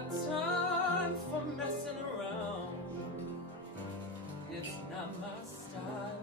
time for messing around. It's not my style.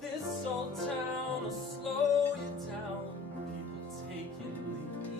This old town will slow you down. People taking the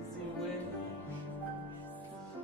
easy way.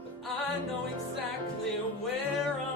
But I know exactly where I'm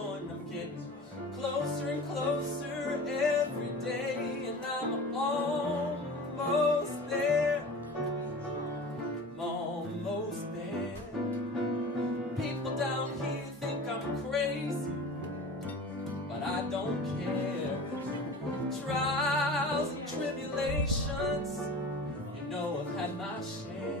had my share.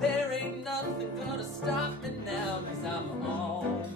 There ain't nothing gonna stop me now, cause I'm almost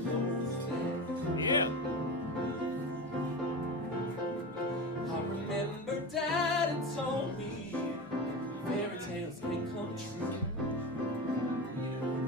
there. Yeah. I remember Dad had told me fairy tales can come true.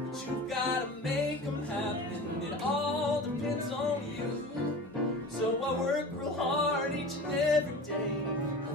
But you've gotta make them happen, it all depends on you. So I work real hard each and every day,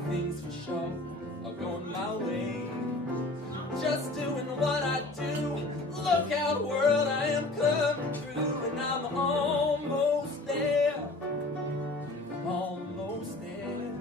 things for sure are going my way. Just doing what I do, look out world, I am coming through, and I'm almost there. I'm almost there.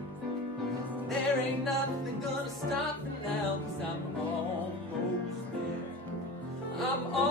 There ain't nothing gonna stop me now, cause I'm almost there. I'm almost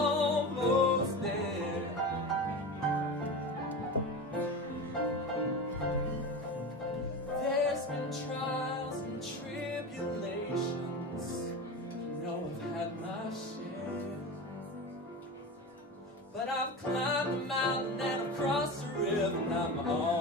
But I've climbed the mountain and I've crossed the river and I'm home.